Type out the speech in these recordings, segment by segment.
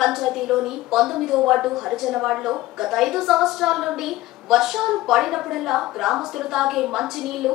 పంచాయతీలోని పంతొమ్మిదో వార్డు హరిజనవాడలో గత ఐదు సంవత్సరాల నుండి వర్షాలు పడినప్పుడల్లా గ్రామస్తులు తాగే మంచినీళ్ళు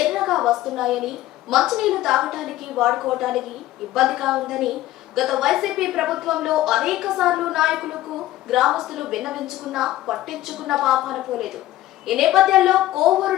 ఎర్రగా వస్తున్నాయని మంచినీళ్ళు తాగటానికి వాడుకోవటానికి ఇబ్బందిగా ఉందని గత వైసీపీ ప్రభుత్వంలో అనేక సార్లు నాయకులకు గ్రామస్తులు విన్నవించుకున్నా పట్టించుకున్న పాపాన పోలేదు. ఈ నేపథ్యంలో కోవూరు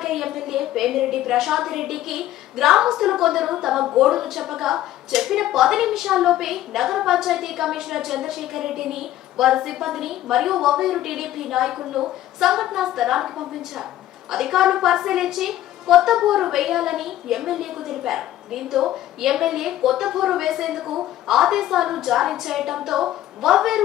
ఇప్పటికే ఎమ్మెల్యే పేమిరెడ్డి ప్రశాంత్ రెడ్డికి గ్రామస్తులు కొందరు తమ గోడును చెప్పగా చెప్పిన పది నిమిషాల్లోపే నగర పంచాయతీ కమిషనర్ చంద్రశేఖర్ రెడ్డిని వారి సిబ్బందిని మరియు ఒవ్వేరు టీడీపీ నాయకులను సంఘటనా స్థలానికి పంపించారు. అధికారులు పరిశీలించి కొత్త బోరు వేయాలని ఎమ్మెల్యేకు తెలిపారు. దీంతో ఎమ్మెల్యే కొత్త బోరు వేసేందుకు ఆదేశాలు జారీ చేయడంతో వవ్వేరు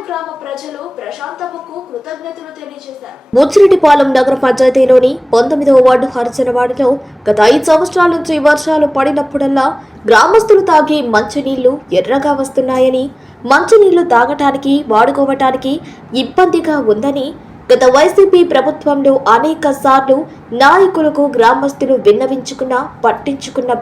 గ్రామ ప్రజలు ప్రశాంతమ్మకు కృతజ్ఞతలు తెలియజేశారు. ముచ్చిరెడ్డిపాలెం నగర పంచాయతీలోని పంతొమ్మిదవ వార్డు హరిజనవాడలో గత ఐదు సంవత్సరాల నుంచి వర్షాలు పడినప్పుడల్లా గ్రామస్తులు తాగే మంచినీళ్ళు ఎర్రగా వస్తున్నాయని మంచినీళ్ళు తాగటానికి వాడుకోవటానికి ఇబ్బందిగా ఉందని గత వైసీపీ ప్రభుత్వంలో అనేక సార్లు నాయకులకు గ్రామస్తులు విన్నవించుకున్నా పట్టించుకున్న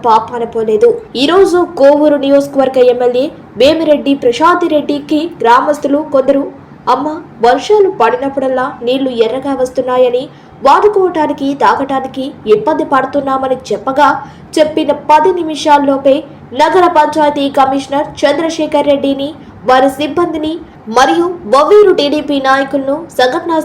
పాపాన పోలేదు ఈరోజు కోవూరు నియోజకవర్గ ఎమ్మెల్యే వేమిరెడ్డి ప్రశాంత్ రెడ్డికి గ్రామస్తులు కొందరు అమ్మ వర్షాలు పడినప్పుడల్లా నీళ్ళు ఎర్రగా వస్తున్నాయని వాడుకోవటానికి తాగటానికి ఇబ్బంది పడుతున్నామని చెప్పగా చెప్పిన పది నిమిషాల్లోపే నగర పంచాయతీ కమిషనర్ చంద్రశేఖర్ రెడ్డిని వారి సిబ్బందిని మరియు బొవ్వీరు టీడీపీ నాయకులను సంఘటనా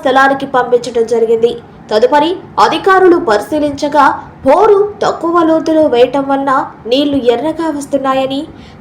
స్థలానికి పంపించడం జరిగింది. తదుపరి అధికారులు పరిశీలించగా బోరు తక్కువ లోతులో వేయటం వలన నీళ్ళు ఎర్రగా వస్తున్నాయని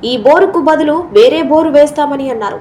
ఈ బోరుకు బదులు వేరే బోరు వేస్తామని అన్నారు.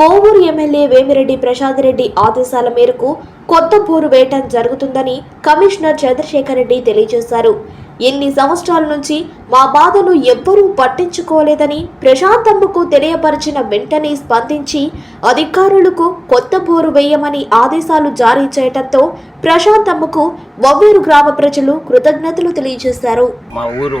కోవూరు ఎమ్మెల్యే వేమిరెడ్డి ప్రసాద్ రెడ్డి ఆదేశాల మేరకు కొత్త బోరు వేయటం జరుగుతుందని కమిషనర్ చంద్రశేఖర్ రెడ్డి తెలియజేశారు. ఎన్ని సంవత్సరాల నుంచి మా బాధను ఎవ్వరూ పట్టించుకోలేదని ప్రశాంతమ్మకు తెలియపరిచిన వెంటనే స్పందించి అధికారులకు కొత్త బోరు వేయమని ఆదేశాలు జారీ చేయడంతో ప్రశాంతమ్మకు ఒవ్వేరు గ్రామ ప్రజలు కృతజ్ఞతలు తెలియజేశారు. మా ఊరు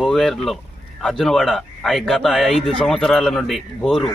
ఒవ్వేరులో అర్జునవాడ ఆ గత ఐదు సంవత్సరాల నుండి బోరు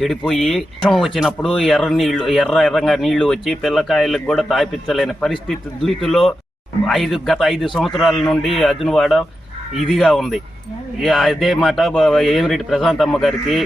చెడిపోయి వర్షం వచ్చినప్పుడు ఎర్ర నీళ్ళు ఎర్ర ఎర్రగా నీళ్ళు వచ్చి పిల్లకాయలకు కూడా తాపించలేని పరిస్థితి దుస్థితిలో ఐదు గత ఐదు సంవత్సరాల నుండి అర్జునవాడ ఇదిగా ఉంది. అదే మాట ఏమిరెడ్డి ప్రశాంత్ అమ్మ గారికి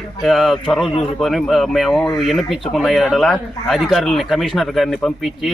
చొరవ చూసుకొని మేము వినిపించుకున్న ఎడల అధికారులని కమిషనర్ గారిని పంపించి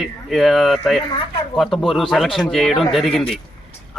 కొత్త బోరు సెలక్షన్ చేయడం జరిగింది.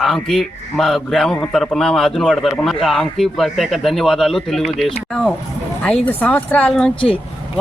ఆమెకి మా గ్రామం తరపున మా అర్జునవాడ తరపున ఆమెకి ప్రత్యేక ధన్యవాదాలు తెలియజేసుకున్నాం ఐదు సంవత్సరాల నుంచి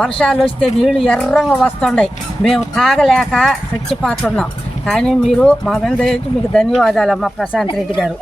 వర్షాలు వస్తే నీళ్ళు ఎర్రంగా వస్తుండయి. మేము తాగలేక చచ్చిపోతున్నాం. కానీ మీరు మా మీద మీకు ధన్యవాదాలు అమ్మ ప్రశాంత్ రెడ్డి గారు.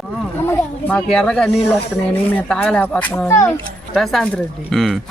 మాకు ఎర్రగా నీళ్ళు వస్తున్నాయని మేము తాగలేకపోతున్నామని ప్రశాంత్ రెడ్డి.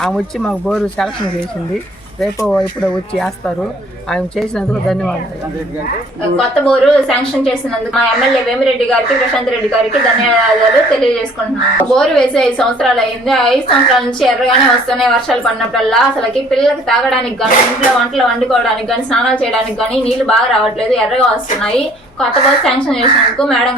ఆమె వచ్చి మాకు బోరు సెలక్షన్ చేసింది. రేపు ఇప్పుడు వచ్చి వేస్తారు ఆయన చేసినందుకు ధన్యవాదాలు. కొత్త బోరు శాంక్షన్ చేసినందుకు మా ఎమ్మెల్యే వేమిరెడ్డి గారికి ప్రశాంత్ రెడ్డి గారికి ధన్యవాదాలు తెలియజేసుకుంటున్నాను. బోరు వేసి ఐదు సంవత్సరాలు అయింది. ఐదు సంవత్సరాల నుంచి ఎర్రగానే వస్తున్నాయి వర్షాలు పడినప్పుడల్లా అసలుకి పిల్లలకి తాగడానికి కానీ ఇంట్లో వంటలు వండుకోవడానికి కానీ స్నానాలు చేయడానికి కానీ నీళ్ళు బాగా రావట్లేదు. ఎర్రగా వస్తున్నాయి. కొత్త బోరు శాంక్షన్ చేసినందుకు మేడం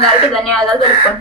గారికి ధన్యవాదాలు తెలుపుకుంటున్నాను.